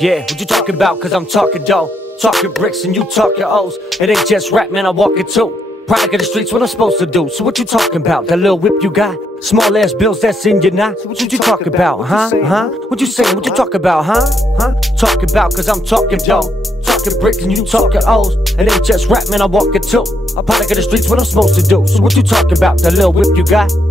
talking about? Cause I'm talking dough. Talking bricks and you talking O's. It ain't just rap, man, I walk it too. Product of the streets, what I'm supposed to do. So what you talking about? That little whip you got? Small ass bills that's in your knot? So What you, you talking about, huh? Huh? What you saying? What you talking about, huh? Huh? Talking about, cause I'm talking dough. Talking bricks and you talking O's. It ain't just rap, man, I walk it too. A product of the streets, what I'm supposed to do. So what you talking about? That little whip you got?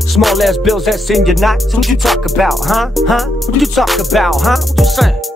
Small ass bills that's in your knot? So what you talk about, huh? Huh? What you talk about, huh? What you saying?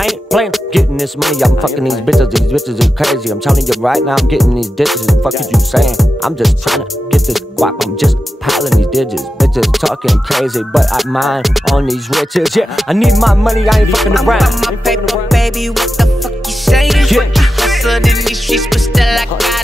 I ain't playing, getting this money. I'm fucking these bitches. These bitches are crazy. I'm telling you right now, I'm getting these ditches. Fuck is you saying? I'm just trying to get this guap. I'm just piling these digits. Bitches talking crazy, but I mind on these riches. Yeah, I need my money. I ain't fucking around. I'm my paper, baby. What the fuck you saying? Yeah. Hustled in these streets, but still I got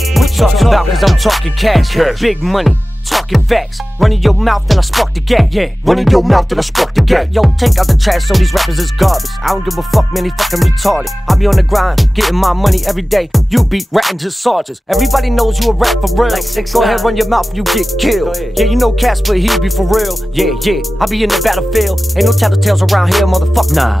Cause I'm talking cash, big money. Talking facts, running your mouth and I spark the gap. Yeah, running your mouth and I spark the gap. Yo, take out the trash, so these rappers is garbage. I don't give a fuck, man, they fucking retarded. I be on the grind, getting my money every day. You be ratting to sergeants. Everybody knows you a rap for real. Like 6ix9ine. Go ahead, run your mouth, you get killed. Yeah, you know Kaspa, he be for real. Yeah, yeah, I be in the battlefield. Ain't no tattletales around here, motherfucker. Nah,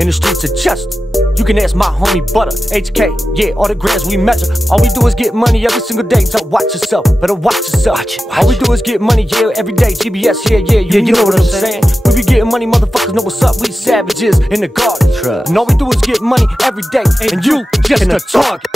in the streets of just. You can ask my homie Butter, HK, yeah, all the grams we measure. All we do is get money every single day, so watch yourself, better watch yourself. All we do is get money, yeah, every day. GBS, yeah, yeah, you, you know what I'm saying. We be getting money, motherfuckers know what's up. We savages in the garden. And all we do is get money every day, and you just a target.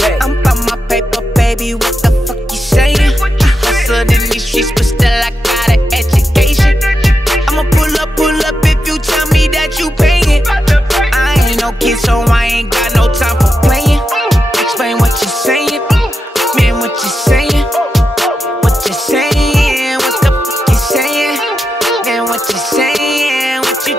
Yeah. I'm about my paper, baby. What the fuck you saying? I Hustled in these streets,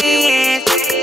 saying